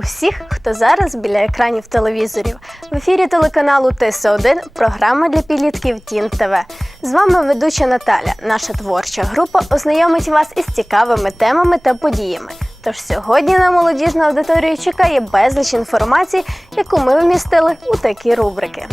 усіх, хто зараз біля екранів телевізорів. В ефірі телеканалу ТС1 програма для підлітків Тін ТВ. З вами ведуча Наталя. Наша творча група ознайомить вас із цікавими темами та подіями. Тож сьогодні на молодіжну аудиторію чекає безліч інформації, яку ми вмістили у такі рубрики.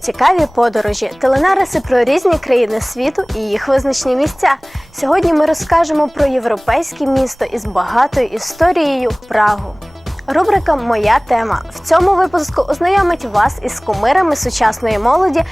Цікаві подорожі, теленариси про різні країни світу і їх визначні місця. Сьогодні ми розкажемо про європейське місто із багатою історією Прагу. Рубрика Моя тема в цьому випуску ознайомить вас із кумирами сучасної молоді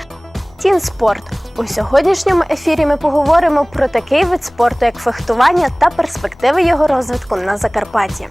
Тін спорт. У сьогоднішньому ефірі ми поговоримо про такий вид спорту, як фехтування та перспективи його розвитку на Закарпатті.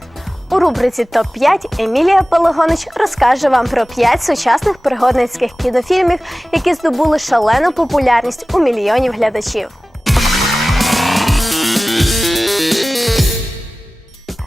У рубриці Топ 5 Емілія Пелагонич розкаже вам про 5 сучасних пригодницьких кінофільмів, які здобули шалену популярність у мільйонів глядачів.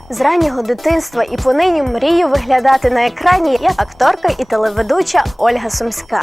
З раннього дитинства і понині мрію виглядати на екрані як акторка і телеведуча Ольга Сумська.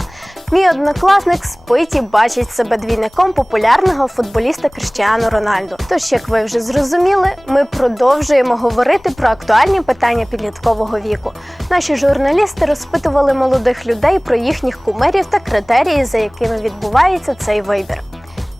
Мій однокласник спить і бачить себе двійником популярного футболіста Криштіану Рональду. Тож, як ви вже зрозуміли, ми продовжуємо говорити про актуальні питання підліткового віку. Наші журналісти розпитували молодих людей про їхніх кумирів та критерії, за якими відбувається цей вибір.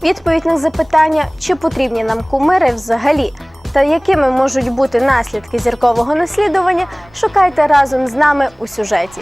Відповідь на запитання, чи потрібні нам кумири взагалі, та якими можуть бути наслідки зіркового наслідування, шукайте разом з нами у сюжеті.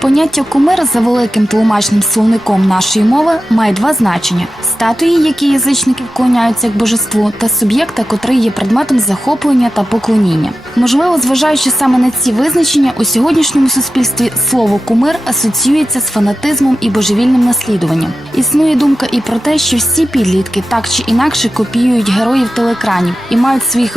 Поняття кумир за великим тлумачним словником нашої мови має два значення: статуї, які язичники вклоняються як божеству, та суб'єкта, котрий є предметом захоплення та поклоніння. Можливо, зважаючи саме на ці визначення, у сьогоднішньому суспільстві слово кумир асоціюється з фанатизмом і божевільним наслідуванням. Існує думка і про те, що всі підлітки так чи інакше копіюють героїв телекранів і мають своїх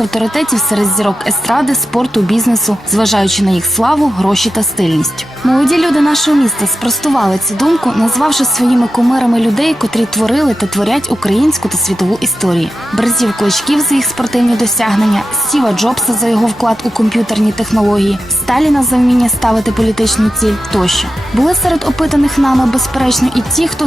авторитетів серед зірок естради, спорту, бізнесу, зважаючи на їх славу, гроші та стильність. Молоді люди нашого міста спростували цю думку, назвавши своїми кумирами людей, котрі творили та творять українську та світову історію. Березів кличків за їх спортивні досягнення, Стіва Джобса за його вклад у комп'ютерні технології, Сталіна за вміння ставити політичну ціль тощо. Були серед опитаних нами безперечно і ті, хто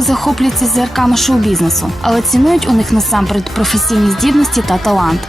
захоплюється зірками шоу-бізнесу, але цінують у них насамперед професійні здібності та талант.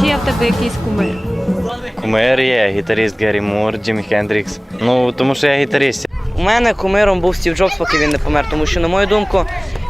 Чи є в тебе якийсь кумир? Кумир є, гітаріст Геррі Мур, Джиммі Хендрікс. Ну, тому що я гітаріст. У мене кумиром був Стів Джобс, поки він не помер, тому що, на мою думку,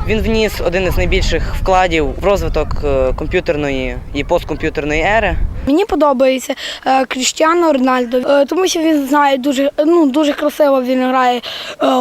він вніс один із найбільших вкладів в розвиток е, комп'ютерної і посткомп'ютерної ери. Мені подобається е, Кріштіану Рональдо, е, тому що він знає дуже ну дуже красиво він грає е,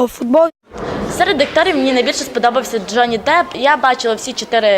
в футбол. Серед акторів мені найбільше сподобався Джонні Депп. Я бачила всі чотири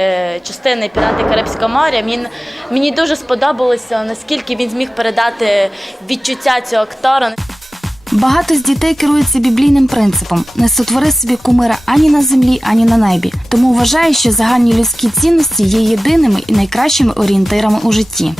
частини Пірати Карибського моря. Він мені дуже сподобалося, наскільки він зміг передати відчуття цього актора. Багато з дітей керуються біблійним принципом не сотвори собі кумира ані на землі, ані на небі. Тому вважаю, що загальні людські цінності є єдиними і найкращими орієнтирами у житті.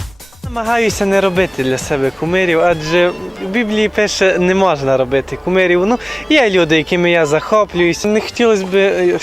Намагаюся не робити для себе кумирів, адже в Біблії пише, не можна робити кумирів. Ну, є люди, якими я захоплююся. Не хотілося б е,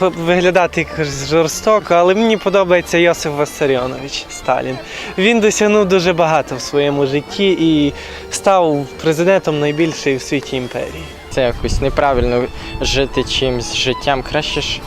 виглядати жорстоко, але мені подобається Йосиф Вассаріонович Сталін. Він досягнув дуже багато в своєму житті і став президентом найбільшої в світі імперії. Це якось неправильно жити чимсь життям. Краще ж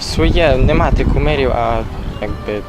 своє не мати кумирів, а якби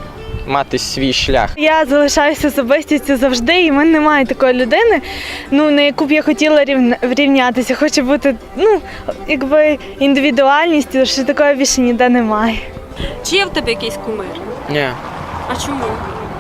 мати свій шлях. Я залишаюся особистістю завжди, і в мене немає такої людини, ну на яку б я хотіла рівнятися. Хочу бути, ну, якби індивідуальністю, що такої більше ніде немає. Чи є в тебе якийсь кумир? Ні, А чому?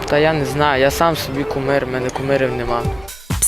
та я не знаю, я сам собі кумир, в мене кумирів нема.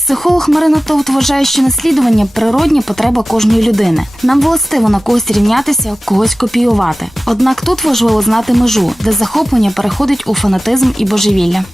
Психолог Марина Товт вважає, що наслідування природня потреба кожної людини. Нам властиво на когось рівнятися, когось копіювати. Однак тут важливо знати межу, де захоплення переходить у фанатизм і божевілля.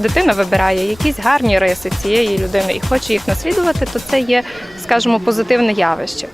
дитина вибирає якісь гарні риси цієї людини і хоче їх наслідувати, то це є, скажімо, позитивне явище.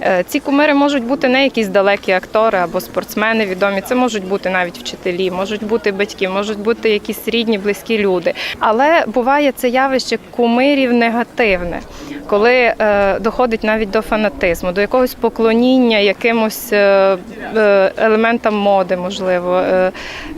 Е, Ці кумири можуть бути не якісь далекі актори або спортсмени відомі. Це можуть бути навіть вчителі, можуть бути батьки, можуть бути якісь рідні, близькі люди. Але буває це явище кумирів негативне, коли е, доходить навіть до фанатизму, до якогось поклоніння якимось е, е, елементам моди, можливо,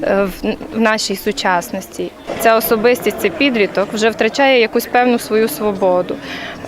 в, нашій сучасності. Ця особистість, цей підліток вже втрачає якусь певну свою свободу,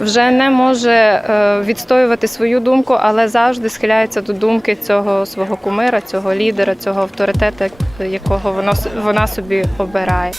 вже не може відстоювати свою думку, але завжди схиляється до думки цього свого кумира, цього лідера, цього авторитета, якого вона собі обирає.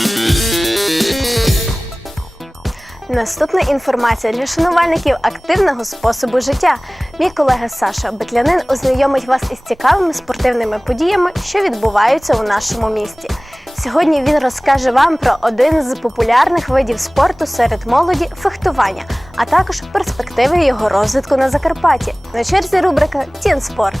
Наступна інформація для шанувальників активного способу життя. Мій колега Саша Бетлянин ознайомить вас із цікавими спортивними подіями, що відбуваються у нашому місті. Сьогодні він розкаже вам про один з популярних видів спорту серед молоді фехтування, а також перспективи його розвитку на Закарпатті. На черзі рубрика Тін спорт.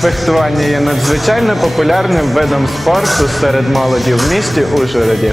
Фехтування є надзвичайно популярним видом спорту серед молоді в місті Ужгороді.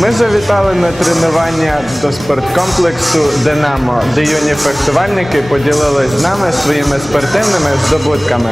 Ми завітали на тренування до спорткомплексу Динамо, де юні фехтувальники поділились з нами своїми спортивними здобутками.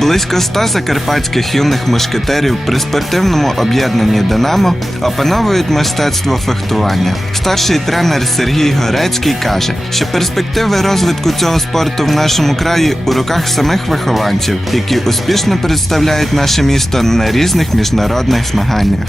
Близько ста закарпатських юних мушкетерів при спортивному об'єднанні Динамо опановують мистецтво фехтування. Старший тренер Сергій Горецький каже, що перспективи розвитку цього спорту в нашому краї у руках самих вихованців, які успішно представляють наше місто на різних міжнародних змаганнях.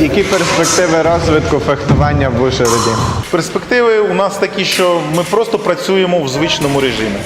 Які перспективи розвитку фехтування в Ужгороді? Перспективи у нас такі, що ми просто працюємо в звичному режимі.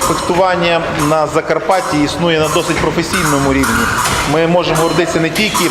Фехтування на Закарпатті існує на досить професійному рівні. Ми можемо гордитися не тільки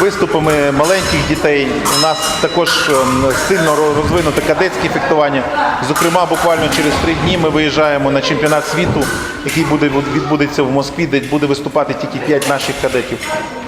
виступами маленьких дітей. У нас також ем, сильно ро- розвинуте кадетське фехтування. Зокрема, буквально через три дні ми виїжджаємо на чемпіонат світу, який буде відбудеться в Москві, де буде виступати тільки п'ять наших кадетів.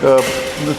Е,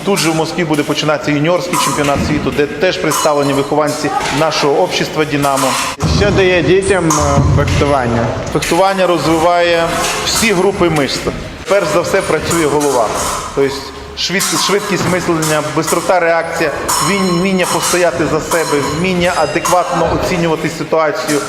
Тут же в Москві буде починатися юніорський чемпіонат світу, де теж представлені вихованці нашого общества Дінамо. Що дає дітям е, фехтування? Фехтування розвиває всі групи мишць. Перш за все працює голова. Тобто швидкість, швидкість мислення, бистрота реакція, вміння- вміння постояти за себе, вміння адекватно оцінювати ситуацію,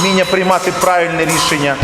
вміння приймати правильне рішення.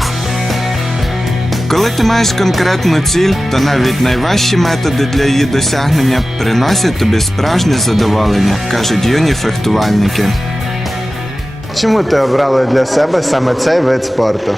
Коли ти маєш конкретну ціль, то навіть найважчі методи для її досягнення приносять тобі справжнє задоволення, кажуть юні фехтувальники. Чому ти обрали для себе саме цей вид спорту?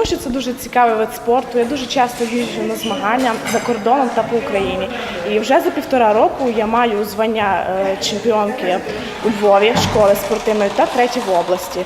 Тому що це дуже цікавий вид спорту. Я дуже часто їжджу на змагання за кордоном та по Україні. І вже за півтора року я маю звання е, чемпіонки у Львові школи спортивної та третє в області.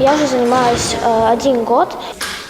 Я уже занимаюсь э, один год,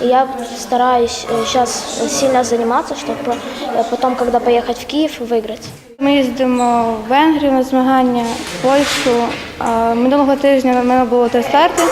и я стараюсь сейчас сильно заниматься, чтобы э, потом, когда поехать в Киев, выиграть. Ми їздимо в Венгрію на змагання, в Польщу. А Минулого тижня в мене було три старти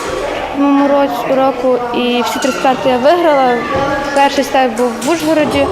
моєму році року, і всі три старти я виграла. Перший старт був в Ужгороді,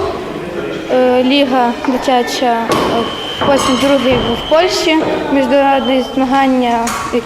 е, ліга дитяча, е, потім другий був в Польщі, міжнародне змагання,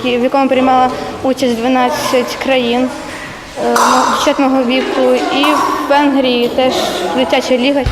в якому приймала участь 12 країн е, дівчат віку, і в Венгрії теж дитяча ліга.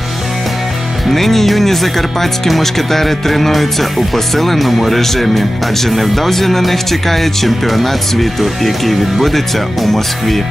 Нині юні закарпатські мушкетери тренуються у посиленому режимі, адже невдовзі на них чекає чемпіонат світу, який відбудеться у Москві.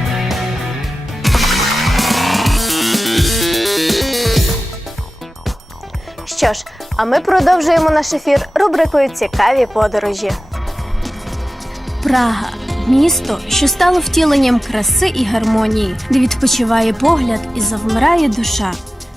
Що ж, а ми продовжуємо наш ефір рубрикою Цікаві подорожі. Прага місто, що стало втіленням краси і гармонії, де відпочиває погляд і завмирає душа,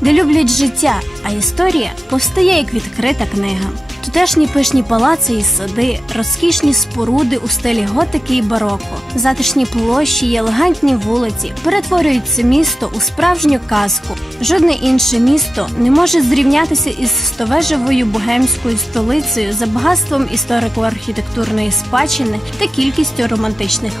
де люблять життя, а історія повстає як відкрита книга. Тутешні пишні палаци і сади, розкішні споруди у стилі готики і бароко, затишні площі і елегантні вулиці перетворюють це місто у справжню казку. Жодне інше місто не може зрівнятися із стовежевою богемською столицею за багатством історико-архітектурної спадщини та кількістю романтичних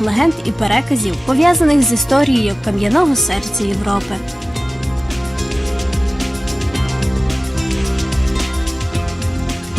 легенд і переказів, пов'язаних з історією кам'яного серця Європи.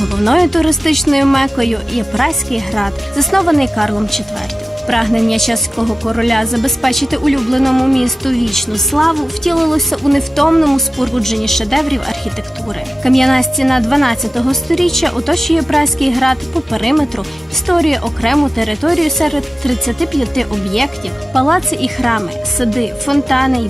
Головною туристичною мекою є Празький град, заснований Карлом IV. Прагнення чеського короля забезпечити улюбленому місту вічну славу втілилося у невтомному спорудженні шедеврів архітектури. Кам'яна стіна 12 століття оточує Празький град по периметру, створює окрему територію серед 35 об'єктів, палаци і храми, сади, фонтани й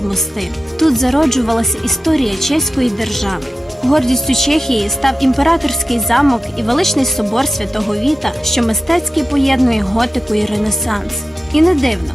мости. Тут зароджувалася історія чеської держави. Гордістю Чехії став імператорський замок і величний собор святого Віта, що мистецьки поєднує готику і ренесанс. І не дивно,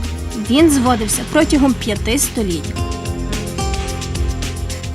він зводився протягом п'яти століть.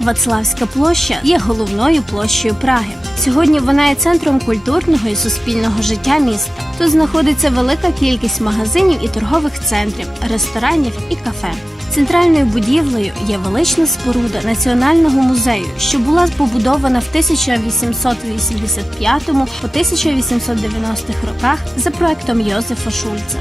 Вацлавська площа є головною площею Праги. Сьогодні вона є центром культурного і суспільного життя міста. Тут знаходиться велика кількість магазинів і торгових центрів, ресторанів і кафе. Центральною будівлею є велична споруда Національного музею, що була побудована в 1885 по 1890-х роках за проектом Йозефа Шульца.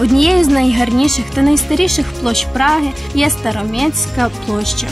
Однією з найгарніших та найстаріших площ Праги є Старомєцька площа.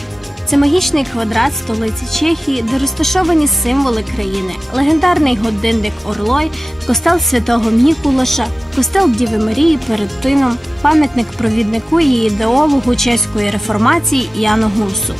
Це магічний квадрат столиці Чехії, де розташовані символи країни, легендарний годинник Орлой, костел святого Мікулаша, костел Діви Марії перед Тином, пам'ятник провіднику і ідеологу чеської реформації Яну Гусу.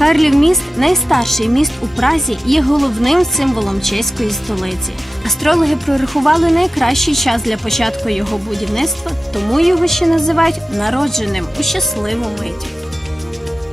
Харлів міст, найстарший міст у Празі, є головним символом чеської столиці. Астрологи прорахували найкращий час для початку його будівництва, тому його ще називають народженим у щасливу мить.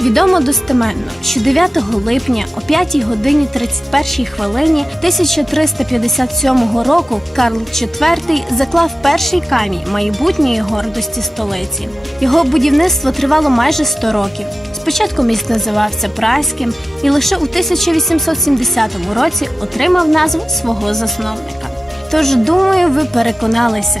Відомо достеменно, що 9 липня о 5 годині 31 хвилині 1357 року Карл IV заклав перший камінь майбутньої гордості столиці. Його будівництво тривало майже 100 років. Спочатку міст називався Празьким і лише у 1870 році отримав назву свого засновника. Тож, думаю, ви переконалися,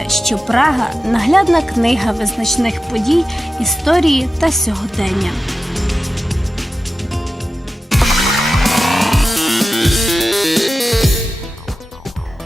що Прага наглядна книга визначних подій, історії та сьогодення.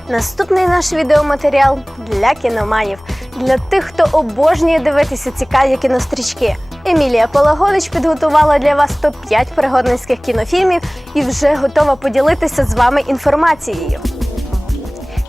Наступний наш відеоматеріал для кіноманів, для тих, хто обожнює дивитися цікаві кінострічки. Емілія Полагодич підготувала для вас топ-5 пригодницьких кінофільмів і вже готова поділитися з вами інформацією.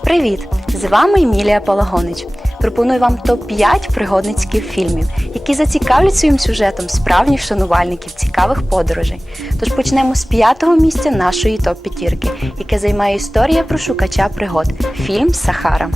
Привіт! З вами Емілія Палагонич. Пропоную вам топ-5 пригодницьких фільмів, які зацікавлять своїм сюжетом справжніх шанувальників цікавих подорожей. Тож почнемо з п'ятого місця нашої топ-п'ятірки, яке займає історія про шукача пригод. Фільм Сахара.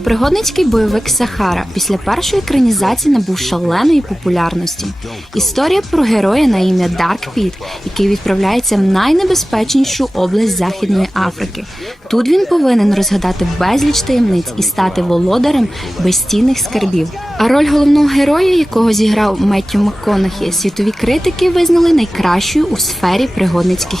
Пригодницький бойовик Сахара після першої екранізації набув шаленої популярності. Історія про героя на ім'я Дарк Піт, який відправляється в найнебезпечнішу область Західної Африки. Тут він повинен розгадати безліч таємниць і стати володарем безцінних скарбів. А роль головного героя, якого зіграв Меттю МакКонахі, світові критики визнали найкращою у сфері пригодницьких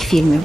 фільмів.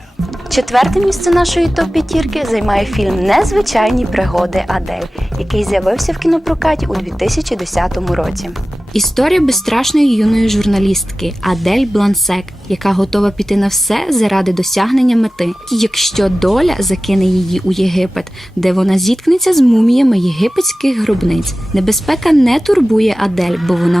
Четверте місце нашої топ-п'ятірки займає фільм Незвичайні пригоди Адель, який з'явився в кінопрокаті у 2010 році. Історія безстрашної юної журналістки Адель Блансек, яка готова піти на все заради досягнення мети, якщо доля закине її у Єгипет, де вона зіткнеться з муміями єгипетських гробниць. Небезпека не турбує Адель, бо вона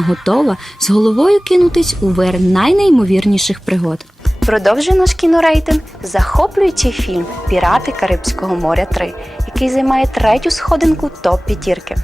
готова з головою кинутись у вир найнеймовірніших пригод. Продовжує наш кінорейтинг захоплюючий фільм Пірати Карибського моря 3, який займає третю сходинку топ-п'ятірки.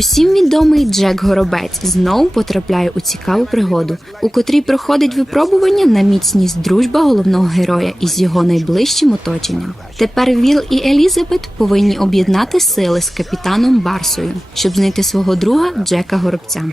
Усім відомий Джек Горобець знову потрапляє у цікаву пригоду, у котрій проходить випробування на міцність дружба головного героя із його найближчим оточенням. Тепер Віл і Елізабет повинні об'єднати сили з капітаном Барсою, щоб знайти свого друга Джека Горобця.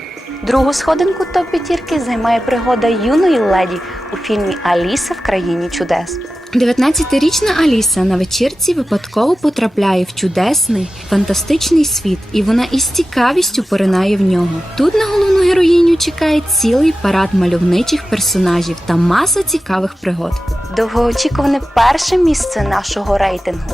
Другу сходинку топ-п'ятірки займає пригода юної леді у фільмі Аліса в країні чудес. 19-річна Аліса на вечірці випадково потрапляє в чудесний, фантастичний світ, і вона із цікавістю поринає в нього. Тут на головну героїню чекає цілий парад мальовничих персонажів та маса цікавих пригод. Довгоочікуване перше місце нашого рейтингу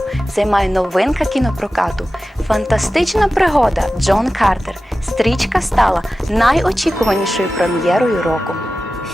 займає новинка кінопрокату. Фантастична пригода Джон Картер. Стрічка стала найочікуванішою прем'єрою року.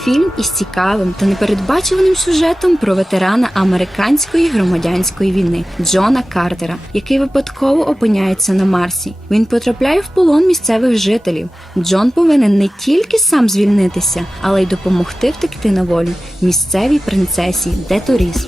Фільм із цікавим та непередбачуваним сюжетом про ветерана американської громадянської війни Джона Картера, який випадково опиняється на Марсі. Він потрапляє в полон місцевих жителів. Джон повинен не тільки сам звільнитися, але й допомогти втекти на волю місцевій принцесі Деторіс.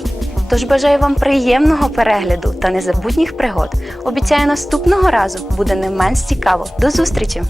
Тож бажаю вам приємного перегляду та незабутніх пригод. Обіцяю, наступного разу буде не менш цікаво. До зустрічі!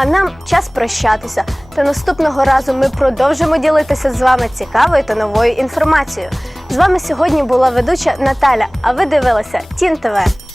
А нам час прощатися. Та наступного разу ми продовжимо ділитися з вами цікавою та новою інформацією. З вами сьогодні була ведуча Наталя. А ви дивилися Тін ТВ.